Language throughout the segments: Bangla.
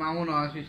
মামুন আসিস।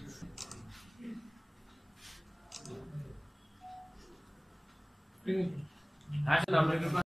আসলে আমরা